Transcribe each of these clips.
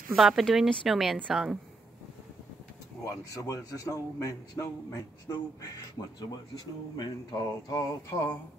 Bappa doing the snowman song. Once there was a snowman, snowman, snowman. Once there was a snowman, tall, tall, tall.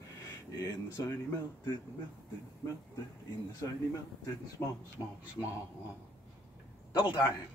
In the sun he melted, melted, melted. In the sun he melted, small, small, small. Double time.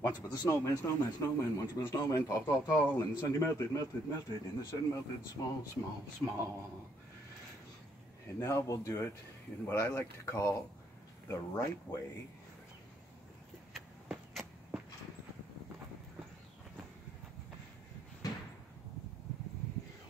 Once was a snowman, snowman, snowman. Once was a snowman, tall, tall, tall. In the sun he melted, melted, melted. In the sun melted, small, small, small. And now we'll do it in what I like to call the right way.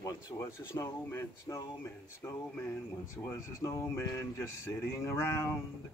Once was a snowman, snowman, snowman. Once was a snowman just sitting around.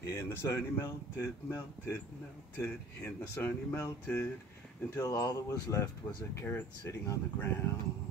In the sun he melted, melted, melted. In the sun he melted until all that was left was a carrot sitting on the ground.